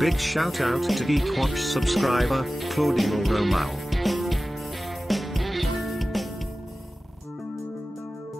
Big shout out to Geek Watch subscriber, Claudine Romal.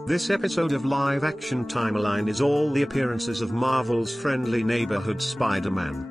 This episode of Live Action Timeline is all the appearances of Marvel's friendly neighborhood Spider-Man.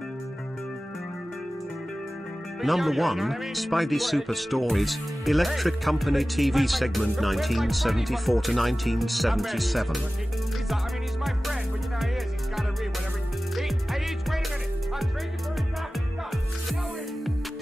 Number 1, Spidey Super Stories, Electric Company TV segment 1974 to 1977.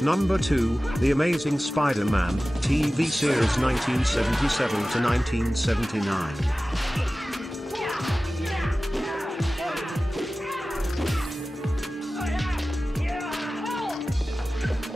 Number 2, The Amazing Spider-Man, TV series 1977 to 1979.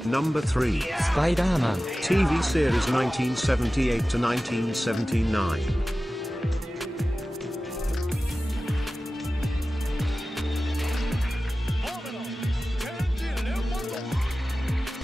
Number 3. Spider-Man. TV series 1978 to 1979.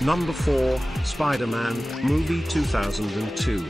Number 4, Spider-Man, movie 2002.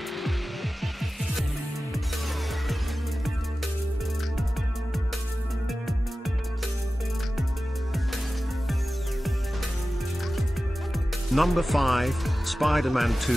Number 5, Spider-Man 2,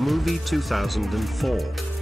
movie 2004.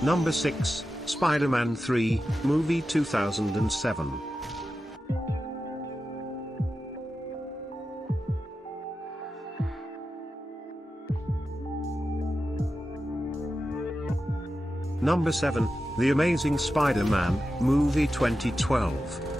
Number 6, Spider-Man 3, movie 2007. Number 7, The Amazing Spider-Man, movie 2012.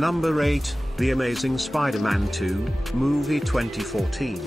Number 8, The Amazing Spider-Man 2, movie 2014.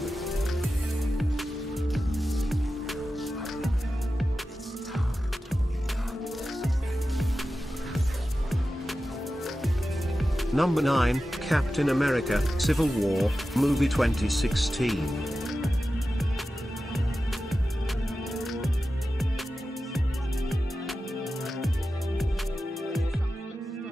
Number 9, Captain America, Civil War, movie 2016.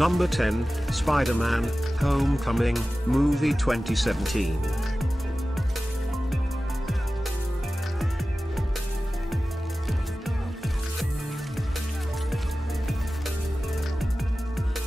Number 10, Spider-Man, Homecoming, movie 2017.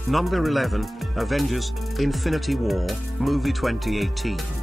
Number 11, Avengers, Infinity War, movie 2018.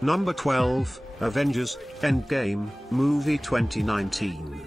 Number 12, Avengers, Endgame, movie 2019.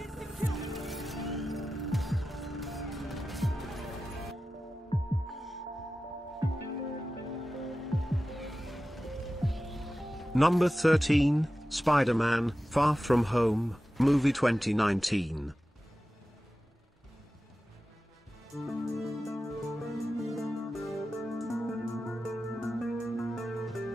Number 13, Spider-Man, Far From Home, movie 2019.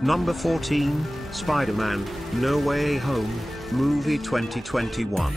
Number 14, Spider-Man, No Way Home, movie 2021.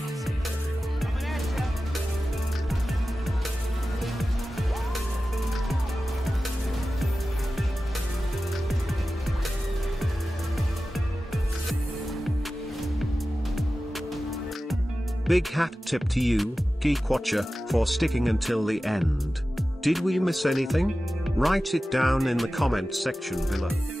Big hat tip to you, Geek Watcher, for sticking until the end. Did we miss anything? Write it down in the comment section below.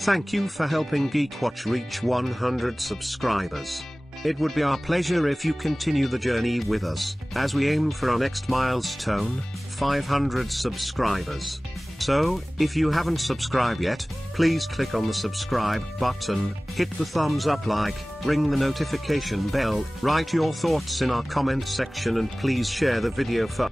Thank you for helping Geek Watch reach 100 subscribers. It would be our pleasure if you continue the journey with us, as we aim for our next milestone, 500 subscribers. So, if you haven't subscribed yet, please click on the subscribe button, hit the thumbs up like, ring the notification bell, write your thoughts in our comment section and please share the video for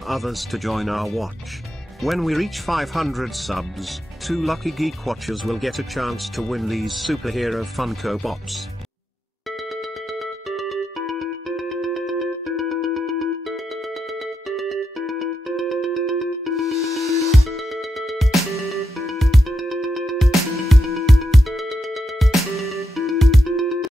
others to join our watch. When we reach 500 subs, two lucky Geek Watchers will get a chance to win these superhero Funko Pops.